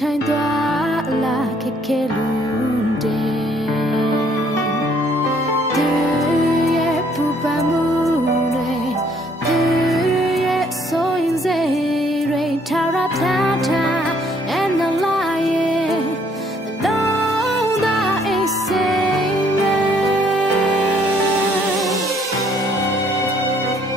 ထိုင်သွားလာခက်ခဲလို့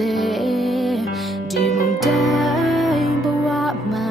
တယ်ဒီမုန်တိုင်းဘဝမှာ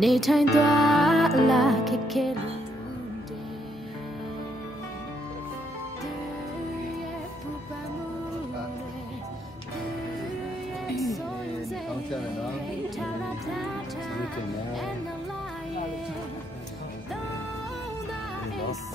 နေထိုင်သွားလားခက်ခဲလား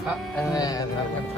Ah, eh, eh, eh, eh,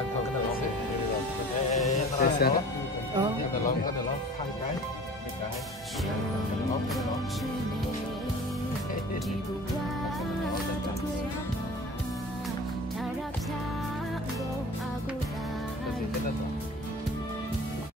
eh, eh, eh, Ờ. Thì ta lông, ta lông. Hai cái. Một cái. Hai long.